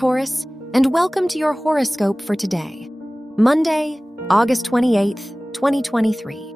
Taurus, and welcome to your horoscope for today, Monday, August 28th, 2023.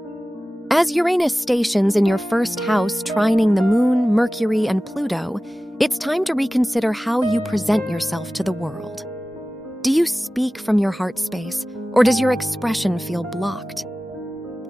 As Uranus stations in your first house, trining the Moon, Mercury, and Pluto, it's time to reconsider how you present yourself to the world. Do you speak from your heart space, or does your expression feel blocked?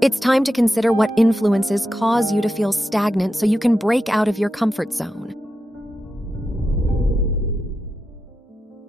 It's time to consider what influences cause you to feel stagnant so you can break out of your comfort zone.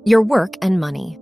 Your work and money.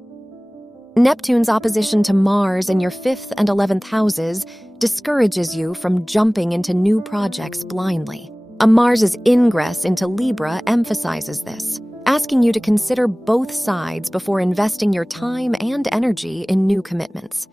Neptune's opposition to Mars in your fifth and 11th houses discourages you from jumping into new projects blindly. A Mars's ingress into Libra emphasizes this, asking you to consider both sides before investing your time and energy in new commitments.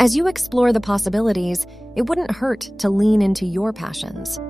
As you explore the possibilities, it wouldn't hurt to lean into your passions.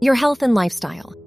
Your health and lifestyle.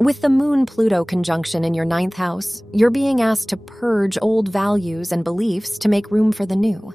With the Moon Pluto conjunction in your ninth house, you're being asked to purge old values and beliefs to make room for the new.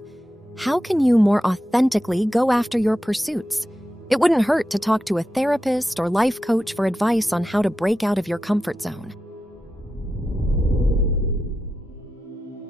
How can you more authentically go after your pursuits? It wouldn't hurt to talk to a therapist or life coach for advice on how to break out of your comfort zone.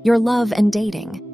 Your love and dating.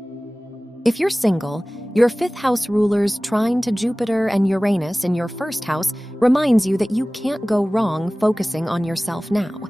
If you're single, your fifth house rulers trine to Jupiter and Uranus in your first house reminds you that you can't go wrong focusing on yourself now.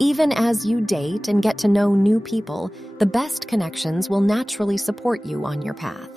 Even as you date and get to know new people, the best connections will naturally support you on your path.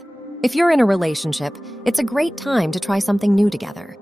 If you're in a relationship, it's a great time to try something new together.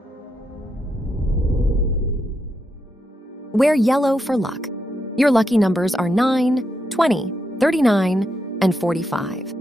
Wear yellow for luck. Your lucky numbers are 9, 20, 39, and 45.